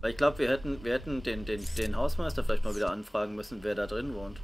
Weil ich glaube, wir hätten, wir hätten den, den, den Hausmeister vielleicht mal wieder anfragen müssen, wer da drin wohnt.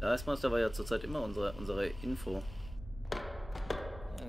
Der Hausmeister war ja zurzeit immer unsere, unsere Info.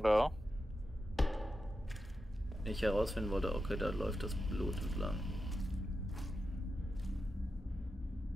Ja. Wenn ich herausfinden wollte, okay, da läuft das Blut entlang.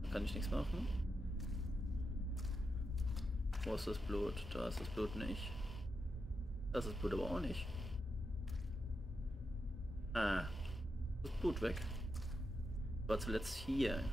Da kann ich nichts machen. Wo ist das Blut? Da ist das Blut nicht. Das ist das Blut aber auch nicht. Ah. Das Blut weg. War zuletzt hier.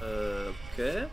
Äh, okay.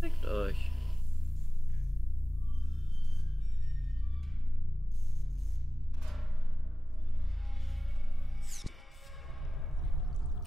Fickt euch.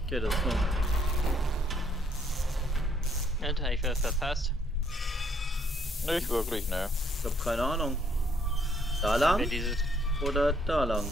Okay, das ist nur. Alter, ich was verpasst. Nicht wirklich, ne. Ich hab keine Ahnung. Da lang oder da lang?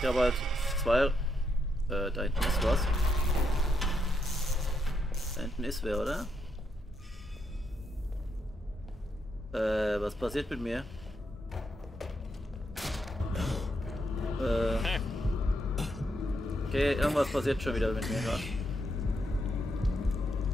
Ich habe halt zwei. Äh, da hinten ist was. Da hinten ist wer, oder? Äh, was passiert mit mir? Äh. Okay, irgendwas passiert schon wieder mit mir gerade.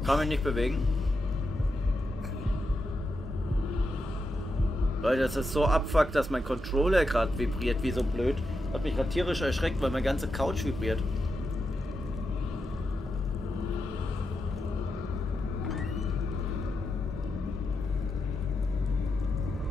Kann mich nicht bewegen. Leute, das ist so abfuckt, dass mein Controller gerade vibriert, wie so blöd. Hat mich gerade tierisch erschreckt, weil meine ganze Couch vibriert.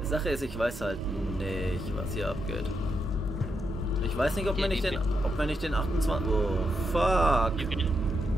Die Sache ist, ich weiß halt nicht, was hier abgeht. Ich weiß nicht, ob Ja, man nicht den, ob man nicht den 28. Oh, fuck.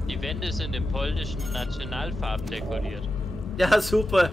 Die Wände sind in polnischen Nationalfarben dekoriert. Ja, super.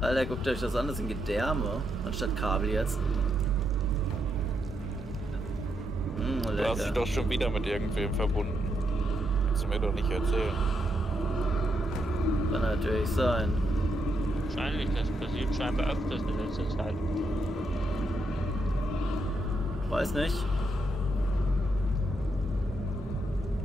Alter, guckt euch das an, das sind Gedärme, anstatt Kabel jetzt. Hm, Du hast dich lecker. doch schon wieder mit irgendwem verbunden. Kannst du mir doch nicht erzählen. Kann natürlich sein. Wahrscheinlich, das passiert scheinbar öfters in letzter Zeit. Weiß nicht.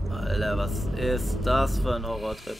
Alter, was ist das für ein Horrortrip?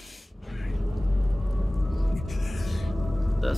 It?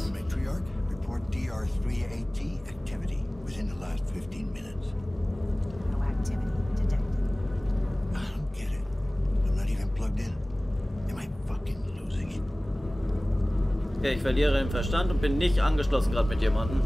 Okay, ich verliere den Verstand und bin nicht angeschlossen gerade mit jemandem.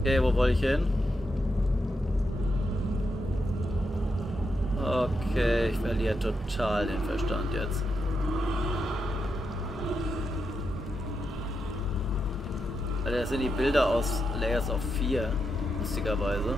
Okay, wo wollte ich hin? Okay, ich verliere total den Verstand jetzt. Alter, das sind die Bilder aus Layers of 4, lustigerweise.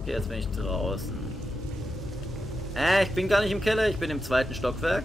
Okay, jetzt bin ich draußen. Äh, ich bin gar nicht im Keller, ich bin im zweiten Stockwerk.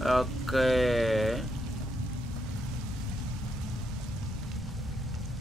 Okay.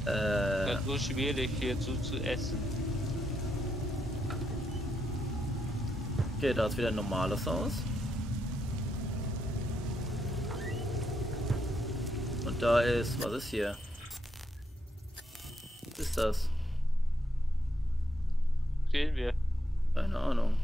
Äh, Es ist so schwierig hierzu zu essen. okay, da ist wieder ein normales Haus. Und da ist, was ist hier? Was ist das? Sehen wir. Keine Ahnung.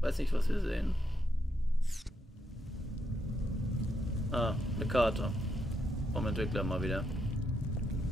Weiß nicht, was wir sehen. Ah, eine Karte. Vom Entwickler mal wieder.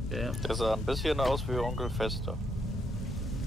Okay. Der sah ein bisschen aus wie Onkel Fester.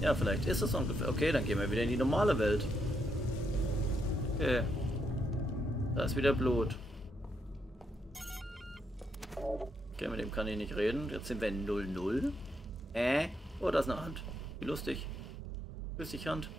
Ja, vielleicht ist es ungefähr. Okay, dann gehen wir wieder in die normale Welt. Okay. Da ist wieder Blut. Okay, mit dem kann ich nicht reden. Jetzt sind wir in 0-0. Äh? Oh, da ist eine Hand. Wie lustig. Grüß dich, Hand.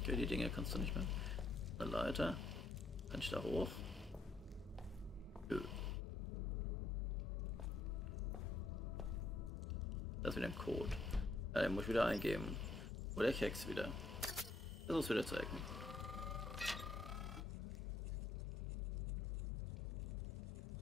Okay, die Dinge kannst du nicht mehr. Eine Leiter. Kann ich da hoch? Das wieder ein Code. Ja, den muss ich wieder eingeben. Oder ich hex wieder. Versuch's wieder zu hacken.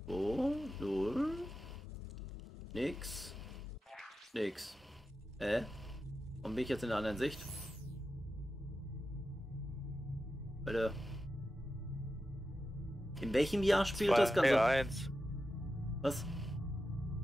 So, null. Nix. Nix. Hä? Warum bin ich jetzt in der anderen Sicht? Alter. In welchem Jahr spielt das Ganze? eins. Was?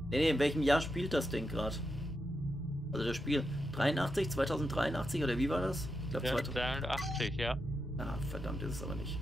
Nee, nee, in welchem Jahr spielt das Ding gerade? Also das Spiel 83, 2083 oder wie war das? Ich glaube Ja, 2000. 83, ja. Ah, verdammt, ist es aber nicht.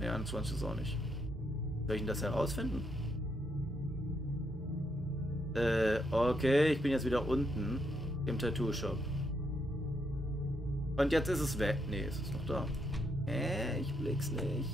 Ja, 21 ist auch nicht. Soll ich denn das herausfinden? Äh, okay, ich bin jetzt wieder unten im Tattoo-Shop. Und jetzt ist es weg. Nee, ist es noch da. Hä? Ich blick's nicht.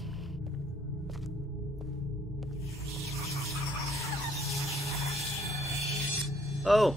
Oh.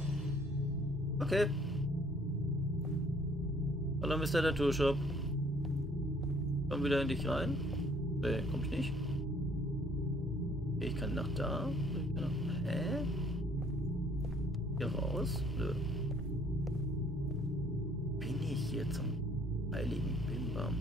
Okay. Hallo, Mr. Tattoo Shop. Komm wieder in dich rein. Nee, komm ich nicht. Ich kann nach da. Ich kann nach... Hä? Hier raus? Nö. Bin ich hier zum heiligen Bimbam?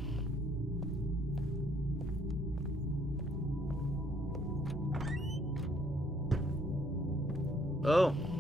Oh.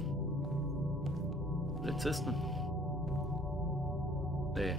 Polizisten. Nee.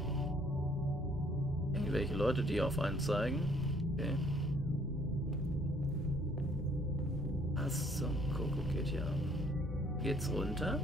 Irgendwelche Leute, die auf einen zeigen. Okay. Zum Kuckuck geht hier ab? Geht's runter?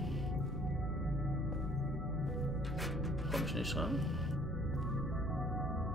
Komm ich nicht ran?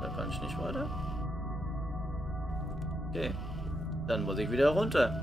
Da kann ich nicht weiter. Okay. Dann muss ich wieder runter.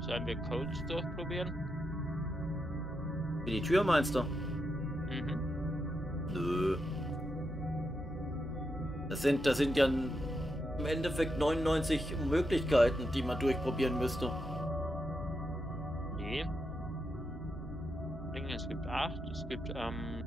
Sollen wir Codes durchprobieren? Wie die Tür meinst du? Mhm. Nö. Das sind, das sind ja im Endeffekt 99 Möglichkeiten, die man durchprobieren müsste. Nee. Es gibt 8, es gibt, ähm,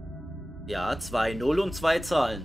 Ja, 2 0 und zwei Zahlen.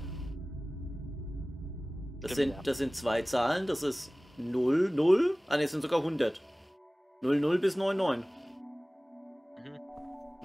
Das Stimmt, sind, ja. das sind zwei Zahlen, das ist 0, 0, ah ne, es sind sogar 100. 0, 0 bis 9, 9.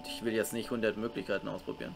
ich will jetzt nicht 100 Möglichkeiten ausprobieren.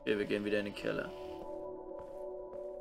Okay, wir gehen wieder in den Keller.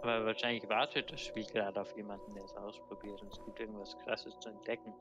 aber wahrscheinlich wartet das Spiel gerade auf jemanden, der es ausprobiert und es gibt irgendwas krasses zu entdecken.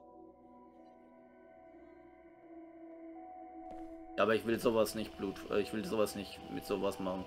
Ja, aber ich will sowas nicht Blut, äh, ich will sowas nicht mit sowas machen.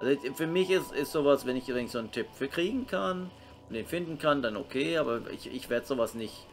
Also für mich ist, ist sowas, wenn ich irgend so einen Tipp für kriegen kann und den finden kann, dann okay, aber ich, ich werde sowas nicht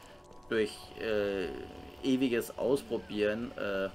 durch äh, ewiges Ausprobieren, äh,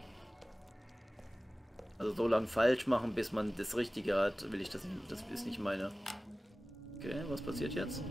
also so lange falsch machen, bis man das Richtige hat, will ich das nicht, das ist nicht meine. Okay, was passiert jetzt?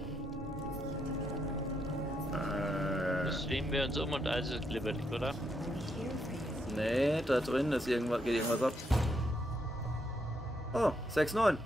Äh, Das drehen wir uns um und alles ist glibbelig, oder? Nee, da drin ist irgendwas, geht irgendwas ab. Oh, 6-9.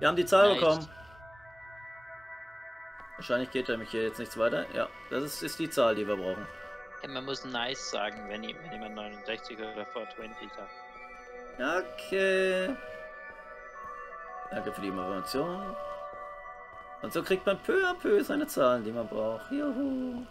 Wir haben die Zahl Nice. bekommen. Wahrscheinlich geht nämlich hier jetzt nichts weiter. Ja, das ist, ist die Zahl, die wir brauchen. Ja, man muss nice sagen, wenn, je- wenn jemand 69 oder 420 sagt. Okay. Danke für die Information. Und so kriegt man peu à peu seine Zahlen, die man braucht. Juhu.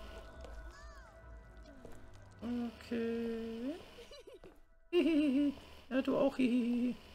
Okay. Hihihi. Ja, du auch. Hihihi.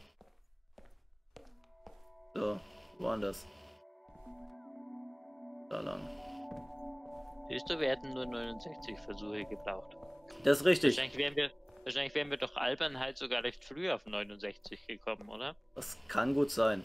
So, woanders. Da lang. Siehst du, wir hätten nur 69 Versuche gebraucht. Das ist richtig. Wahrscheinlich wären wir, wahrscheinlich wären wir doch albern halt sogar recht früh auf 69 gekommen, oder? Das kann gut sein.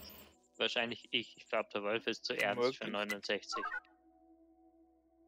Wahrscheinlich ich. Ich glaube, der Wolf ist zu ernst für Möglich. 69.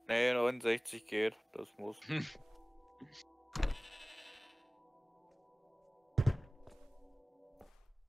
Nee, 69 geht. Das muss.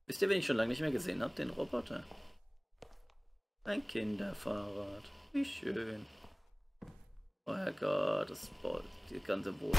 Wisst ihr, wen ich schon lange nicht mehr gesehen habe? Den Roboter. Ein Kinderfahrrad. Wie schön. Oh Herrgott, das baut die ganze Wohnung.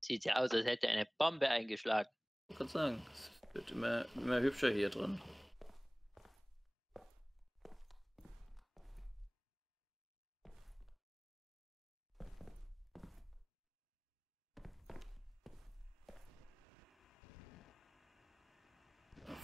Sieht ja aus, als hätte eine Bombe eingeschlagen. Ich kann sagen, es wird immer, immer hübscher hier drin.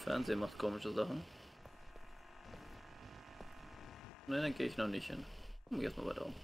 Fernsehen macht komische Sachen. Ne, dann gehe ich noch nicht hin. Gucken wir erstmal weiter um.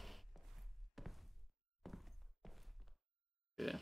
Okay.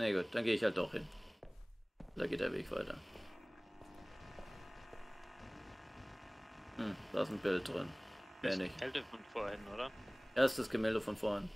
Ne gut, dann gehe ich halt doch hin. Da geht der Weg weiter. Hm, da ist ein Bild drin. Mehr Das nicht. Kälte von vorhin, oder? Erstes Gemälde von vorhin.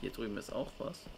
Hier drüben ist auch was.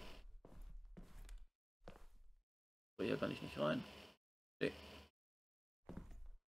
Aber hier kann ich nicht rein. Nee.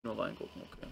Nur reingucken, okay.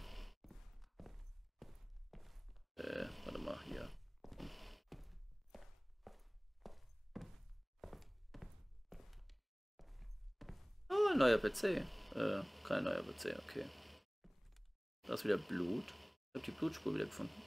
Äh, warte mal, hier. Oh, ein neuer PC. Äh, kein neuer PC, okay. Da ist wieder Blut. Ich habe die Blutspur wieder gefunden.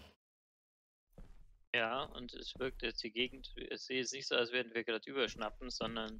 Ja, und es wirkt jetzt die Gegend, es ist nicht so, als würden wir gerade überschnappen, sondern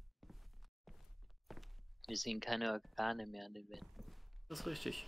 wir sehen keine Organe mehr an den Wänden. Das ist richtig.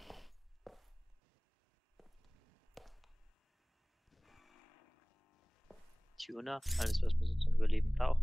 Tuna, alles was man so zum Überleben braucht.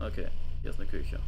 Okay, hier ist eine Küche.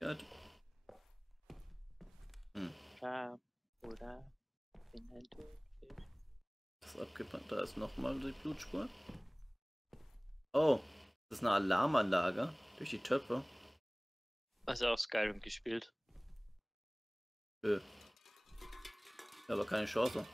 Gut. Ja, oder bin ein. Das ist abgebrannt. Da ist nochmal die Blutspur. Oh, das ist eine Alarmanlage durch die Töpfe. Hast du auch Skyrim gespielt? Nö. Ja, aber keine Chance.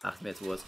Ach, mir jetzt Wurst.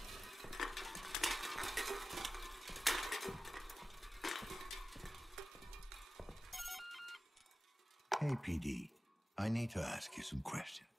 Hey, PD. I need to ask you some questions.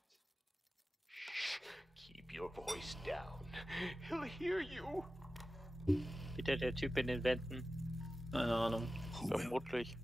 Keep your voice down. He'll hear you. Wieder der Typ in den Wänden. Keine Ahnung. Vermutlich.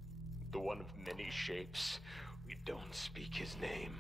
The one of many shapes. We don't speak his name.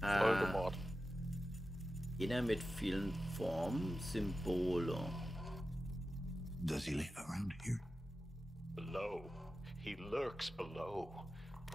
Ah, Voldemort. jener mit vielen Formen, Symbole. Does he live around here? Below. He lurks below.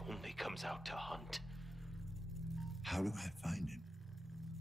Only comes out to hunt. How do I find him?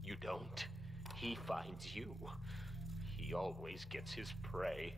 You don't. He finds you. He always gets his prey.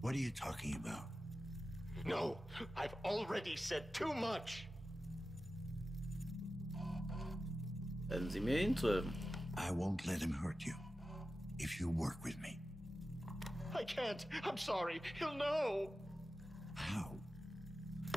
What are you talking about? No, I've already said too much. Werden Sie mir ihn treffen? I won't let him hurt you. If you work with me. I can't. I'm sorry. He'll know. How?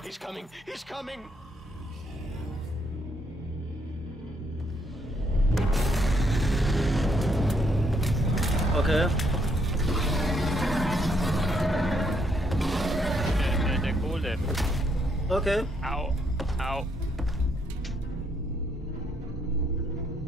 He's coming. He's coming. Okay. Der, der, der Golem. Okay. Au, au.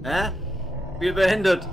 Hä? Spiel beendet.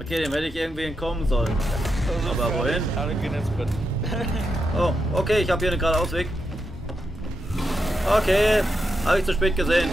Okay, dem hätte ich irgendwie entkommen sollen. Aber wohin? Alle gehen ins Bett. Oh, okay, ich habe hier einen geradeausweg. Okay, habe ich zu spät gesehen.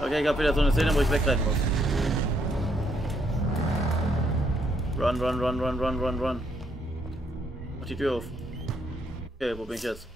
Okay, ich habe wieder so eine Szene, wo ich wegrennen muss. Run, run, run, run, run, run, run. Mach die Tür auf. Okay, wo bin ich jetzt?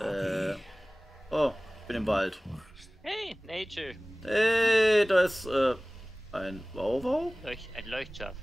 Äh. Oh, ich bin im Wald. Hey, Nature. Hey, da ist äh, ein Wauwau. Leuch ein Leuchtschaf.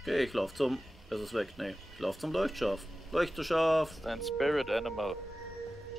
Okay, ich lauf zum. Es ist weg. Nee, ich lauf zum Leuchtschaf. Leuchtschaf. Ein Spirit Animal.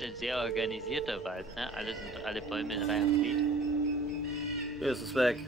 Ein sehr organisierter Wald, ne? Alle sind alle Bäume in Reihe und Glied. Okay, es ist weg.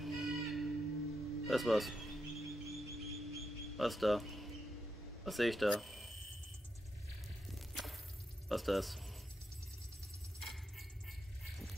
Da ist was. Was da? Was sehe ich da? Was ist das?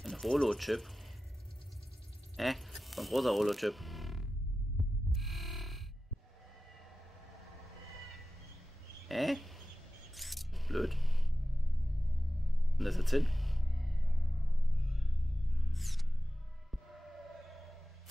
Ein Holo-Chip. Hä? So ein großer Holo-Chip. Hä? Blöd. Und das jetzt hin?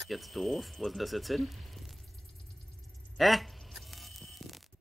Jetzt doof. Wo sind das jetzt hin? Hä?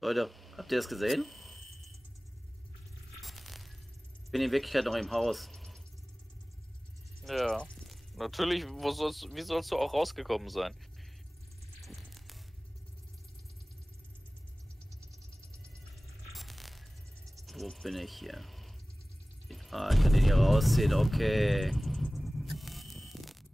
Leute, habt ihr das gesehen? Ich bin in Wirklichkeit noch im Haus. Ja. Natürlich, wo sollst, wie sollst du auch rausgekommen sein? Wo bin ich hier? Ah, ich kann den hier rausziehen. Okay.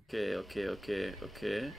Okay, okay, okay, okay.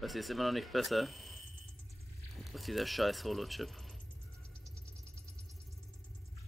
Das hier ist immer noch nicht besser. Wo ist dieser scheiß Holo-Chip?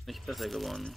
Nicht besser geworden.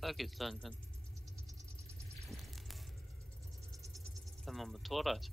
Buggys sein kann. Wenn man Motorrad.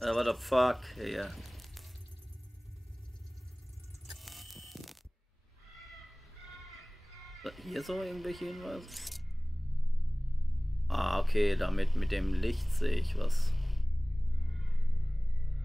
Uh, what the fuck, yeah. Hier so irgendwelche Hinweise? Ah, okay, damit mit dem Licht sehe ich was.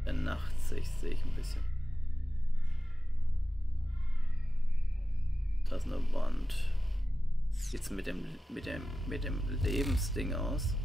Der Nachtsicht sehe ich ein bisschen. Da ist eine Wand. Sieht's mit dem mit dem mit dem Lebensding aus?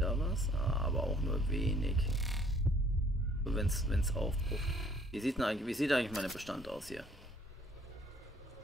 Da was? Ah, aber auch nur wenig. So, wenn's wenn's aufguckt. Wie sieht denn eigentlich wie sieht eigentlich meine Bestand aus hier?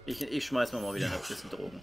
Ich, ich schmeiß mir mal wieder ein bisschen Drogen.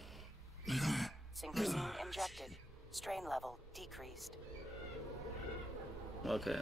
Okay.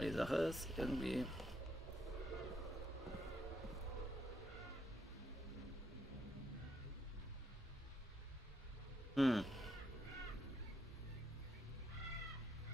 Die Sache ist irgendwie. Hm.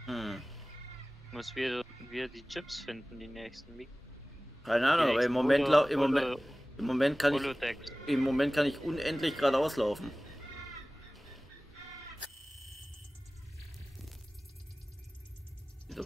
Hm. Muss wir, wir die Chips finden, die nächsten. Wie Keine Ahnung, aber im Moment, im Moment, im Moment kann ich, im Moment kann ich unendlich geradeaus laufen.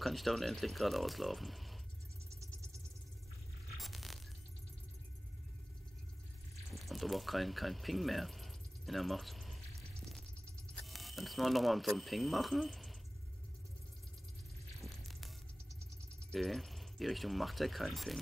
Kann ich da unendlich geradeaus laufen? Und aber auch kein, kein Ping mehr, den er macht. Kannst du noch mal so einen Ping machen? Okay, die Richtung macht er keinen Ping.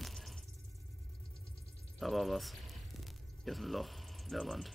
Da war was. Hier ist ein Loch in der Wand.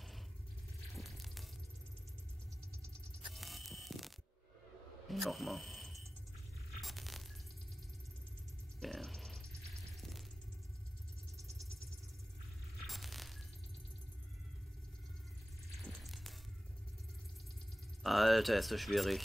Nochmal. Alter, ist das schwierig.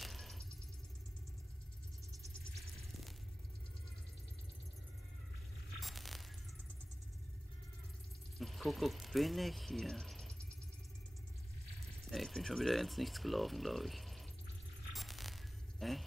Kuckuck, bin ich hier? Ey, ich bin schon wieder ins Nichts gelaufen, glaube ich. Hä?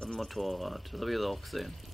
Ein Motorrad, das habe ich jetzt auch gesehen.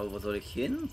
Aber wo soll ich hin?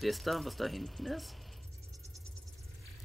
Das da, was da hinten ist?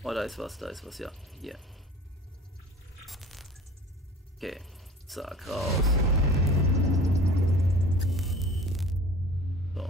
Oh, da ist was, da ist was, ja. Hier. Okay. Zack, raus. So.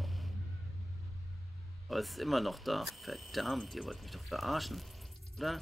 Aber es ist immer noch da. Verdammt, ihr wollt mich doch verarschen. Oder?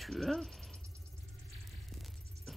Tür?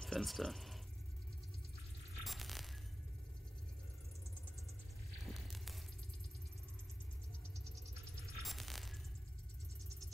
Fenster.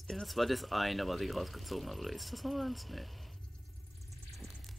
Ja, das war das eine, was ich rausgezogen habe. Oder ist das noch eins? Nee.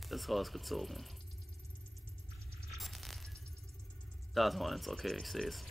Das ist rausgezogen. Da ist noch eins. Okay, ich sehe es.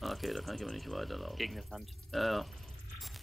Okay, da kann ich aber nicht weiterlaufen. Gegen die Wand. Ja, ja.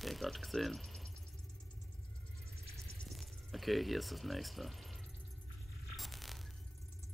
Okay, gerade gesehen. Okay, hier ist das nächste.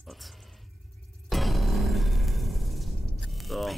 Was? So,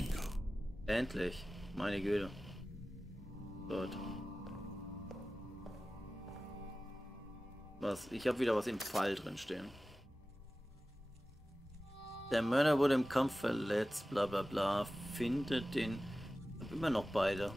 endlich. Meine Güte. Gut. Was? Ich habe wieder was im Fall drin stehen. Der Mörder wurde im Kampf verletzt, bla bla bla. Findet den. Ich hab immer noch beide.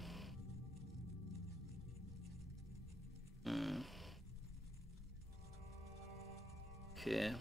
Okay.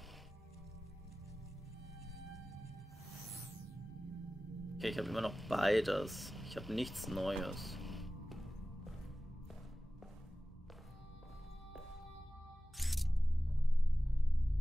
Okay, ich habe immer noch beides. Ich habe nichts Neues.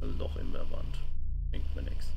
Loch in der Wand. Bringt mir nichts.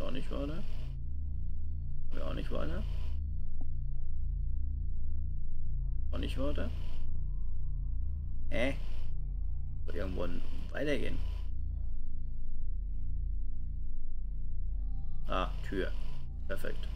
Auch nicht weiter. Auch nicht weiter. Auch nicht weiter. Hä? Soll irgendwo weitergehen. Ah, Tür. Perfekt.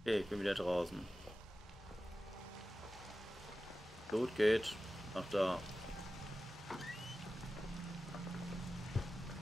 Okay, ich bin wieder draußen. Blut geht. Ach da. I'm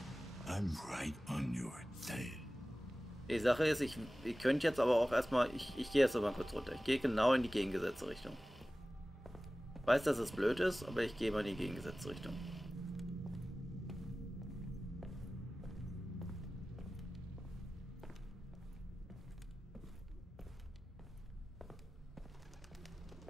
right on your tail. Die Sache ist, ich, ich könnte jetzt aber auch erstmal, ich, ich gehe jetzt aber kurz runter. Ich gehe genau in die gegengesetzte Richtung. Ich weiß, dass es blöd ist, aber ich gehe mal in die gegengesetzte Richtung.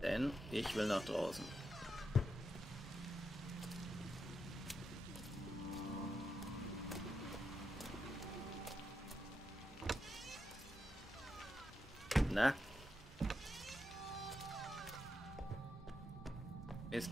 Denn ich will nach draußen.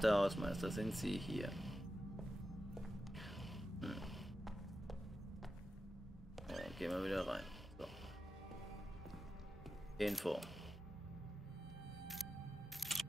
Mr. Hausmeister, sind Sie hier? Hm. Ja, gehen wir wieder rein. So. Info.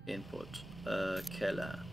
Input. Äh, Keller.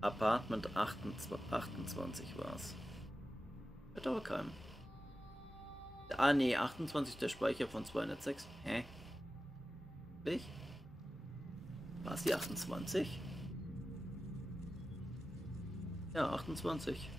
Apartment 28, 28 war's. Wird aber keinem. Ah, nee, 28 der Speicher von 206. Hä? Ich? War es die 28? Ja, 28.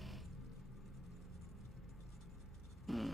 Hm.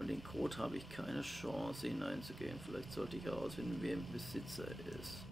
Und den Code habe ich keine Chance hineinzugehen. Vielleicht sollte ich herausfinden, wer im Besitzer ist.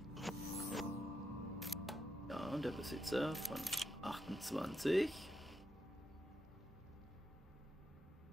Ja, und der Besitzer von 28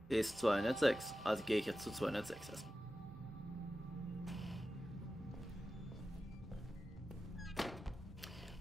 ist 206. Also gehe ich jetzt zu 206 erstmal.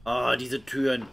Ah, diese Türen.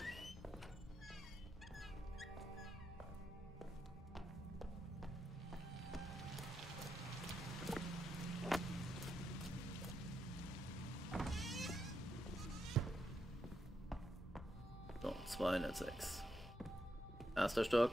So, 206. Erster Stock.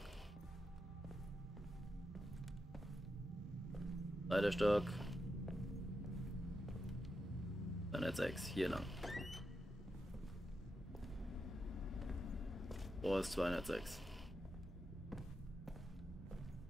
Zweiter Stock. 206, hier lang. Ist 206?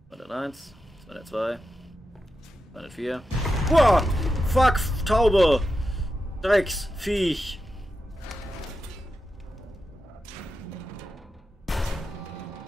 201, 202, 204. Boah! Fuck, Taube! Drecks, Viech!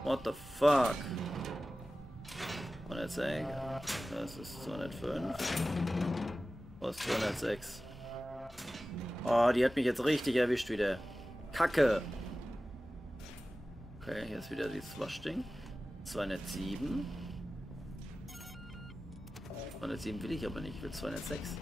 What the fuck? 206. Das ist 205. Wo ist 206? Oh, die hat mich jetzt richtig erwischt wieder. Kacke! Okay, hier ist wieder dieses Waschding. 207. 207 will ich aber nicht, ich will 206.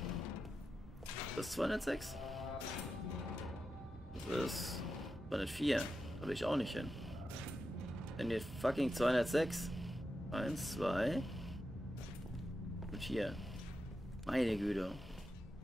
Das ist 206? Das ist 204. Da will ich auch nicht hin. Denn die fucking 206. 1, 2. Und hier. Meine Güte.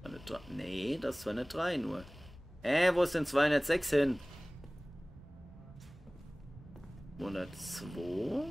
203. Nee, das ist 203 nur. Äh, wo ist denn 206 hin? 102.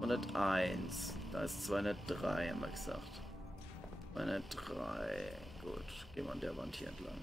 101. Da ist 203, haben wir gesagt. 203. Gut, gehen wir an der Wand hier entlang.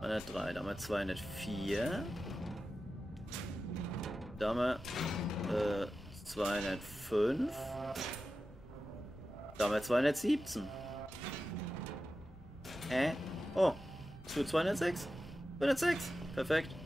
203, da haben wir 204. Da haben wir äh, 205. Da haben wir 217. Äh? Oh, zu 206. 206. Perfekt.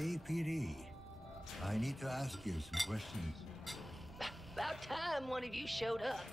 KPD. I need to ask you some questions. About time one of you showed up.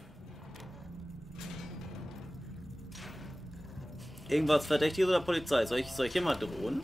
Irgendwas Verdächtiges oder Polizei? Soll ich, soll ich hier mal drohen?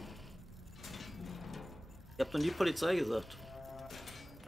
Ich hab noch nie Polizei gesagt.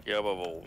Ja, aber warum?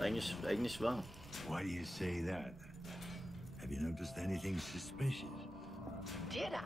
Eigentlich, eigentlich war. Why do you say that? Have you noticed anything suspicious? Did I?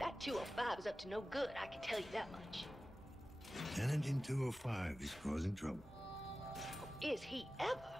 That 205 is up to no good, I can tell you that much. Tenant in 205 is causing trouble. Is he ever?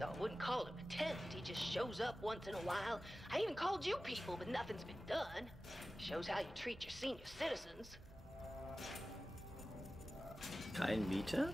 Though I wouldn't call him a tenant, he just shows up once in a while. I even called you people, but nothing's been done. Shows how you treat your senior citizens. Kein Vita?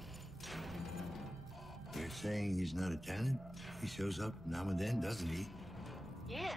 You're saying he's not a tenant? He shows up now and then, doesn't he? Yes.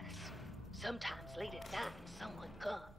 Sometimes late at night, someone comes.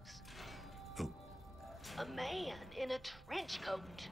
Who? A man in a trench coat.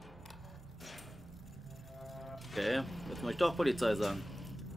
Okay, jetzt muss ich doch Polizei sagen.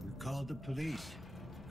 You called the police.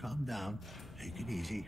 Calm down. Take it easy.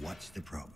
What's the problem?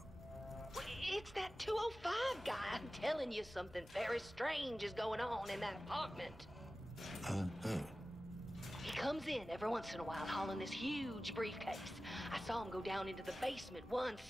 It's that 205 guy. I'm telling you something very strange is going on in that apartment. Uh-huh. He comes in every once in a while hauling this huge briefcase. I saw him go down into the basement once.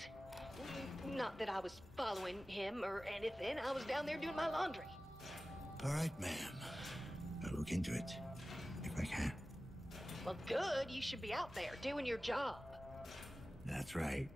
Not that I was following him or anything. I was down there doing my laundry. All right, ma'am. I'll look into it. If I can. Well, good. You should be out there doing your job. That's right.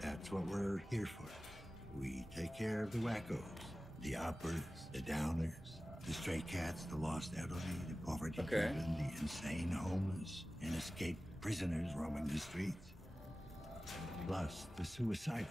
That's what we're here for. We take care of the wackos, the uppers, the downers, the stray cats, the lost elderly, the poverty Okay. driven, the insane homeless, and escaped prisoners roaming the streets. Plus the suicidal.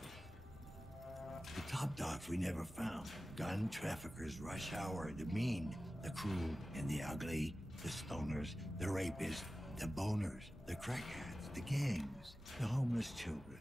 The top dogs we never found. Gun traffickers, rush hour, the mean, the cruel, and the ugly, the stoners, the rapists, the boners, the crackheads, the gangs, the homeless children.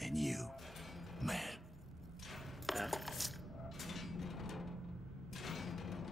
And you, man. Ja.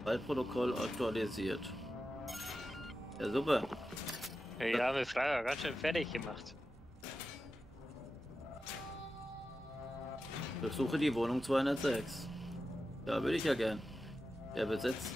Waldprotokoll aktualisiert. Ja, super. Ja, die arme Frau ganz schön fertig gemacht. Besuche die Wohnung 206. Ja, würde ich ja gern. Der Besitz,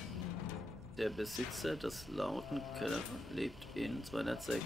der Besitzer des lauten Keller lebt in 206.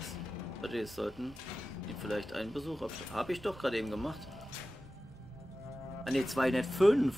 Leute, sollten ihn vielleicht einen Besuch abstatten. Habe ich doch gerade eben gemacht. Ah ne, 205.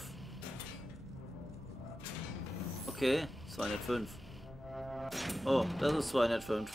Okay, 205. Oh, das ist 205.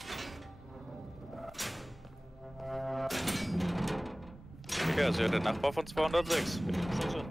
Okay, also ja der Nachbar von 206. Schon Sinn.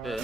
Okay.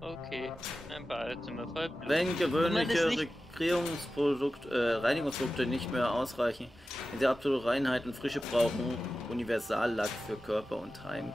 Okay, ein Badezimmer voll Blut. Wenn gewöhnliche Regierungsprodukt, äh, Reinigungsprodukte nicht mehr ausreichen, wenn sie absolute Reinheit und Frische brauchen, Universallack für Körper und Heimgerät,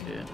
okay.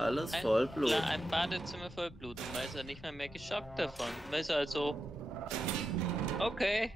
Alles Ein, voll Blut. Klar, ein Badezimmer voll Blut und man ist ja nicht mal mehr geschockt davon. Man ist also. Okay.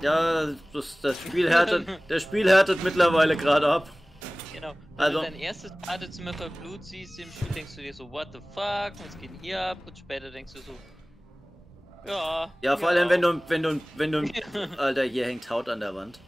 Ja, das, das Spiel härtet, das Spiel härtet mittlerweile gerade ab. Genau. Wenn Also- du dein erstes Badezimmer voll Blut siehst im Spiel, denkst du dir so, what the fuck, was geht denn hier ab? Und später denkst du so, ja. Ja, vor allem wenn du, wenn du, wenn du. Alter, hier hängt Haut an der Wand.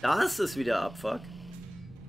Das ist wieder Abfuck.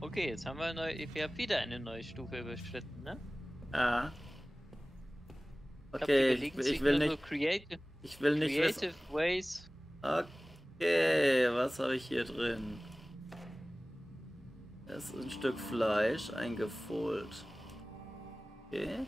Okay, jetzt haben wir, neu, wir haben wieder eine neue Stufe überschritten, ne? Ja. Glaub, Okay, ich, überlegen ich will nicht, So creative, ich will nicht creative ways. Okay, was habe ich hier drin? Das ist ein Stück Fleisch, eingefohlt. Okay.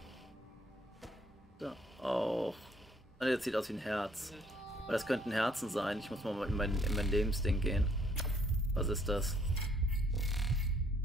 Da auch. Ah, das sieht aus wie ein Herz. Aber das könnten Herzen sein. Ich muss mal in mein, in mein Lebensding gehen. Was ist das?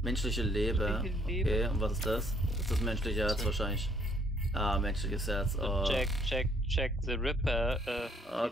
Menschliche Leber. Okay, und was ist das? Das ist das menschliche Herz wahrscheinlich. Ah, menschliches Herz. Oh. Check, check, check the Ripper.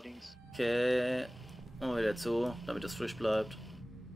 Feelings. Okay. Machen wir wieder zu, damit es frisch bleibt.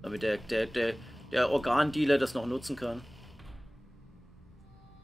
Damit der, der, der, der Organdealer das noch nutzen kann.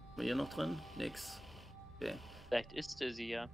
Haben wir hier noch drin? Nix. Okay. Vielleicht ist er sie ja.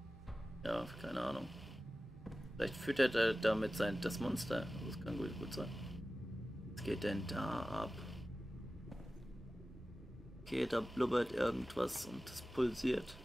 Ja, keine Ahnung. Vielleicht füttert er damit sein das Monster. Das kann gut, gut sein. Was geht denn da ab? Okay, da blubbert irgendwas und es pulsiert.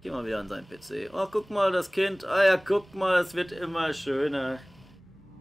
Geh mal wieder an seinen PC. Oh, guck mal, das Kind. Ah ja, guck mal, es wird immer schöner.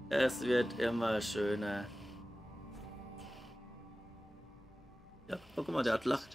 Es wird immer schöner. Ja, oh, guck mal, der hat Lach,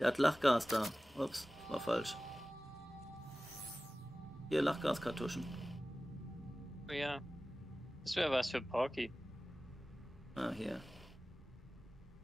der hat Lachgas da. Ups, war falsch. Hier Lachgaskartuschen. Oh ja. Das wäre was für Porky. Ah, hier.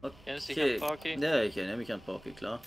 Erinnerst du dich Okay. an Porky? Ja, ich erinnere mich an Porky, klar.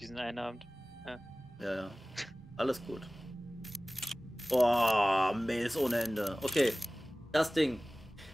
Diesen einen Abend. Ja, ja. Alles gut. Boah, Mails ohne Ende. Okay. Das Ding.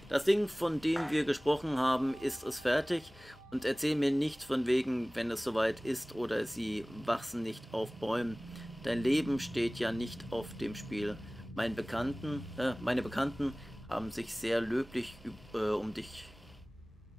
Das Ding, von dem wir gesprochen haben, ist es fertig. Und erzähl mir nicht von wegen, wenn es soweit ist oder sie wachsen nicht auf Bäumen. Dein Leben steht ja nicht auf dem Spiel. Meine Bekannten, äh, meine Bekannten haben sich sehr löblich äh, um dich,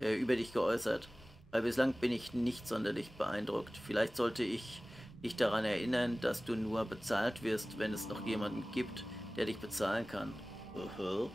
äh, über dich geäußert. Aber bislang bin ich nicht sonderlich beeindruckt. Vielleicht sollte ich dich daran erinnern, dass du nur bezahlt wirst, wenn es noch jemanden gibt, der dich bezahlen kann. Aha.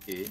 Okay.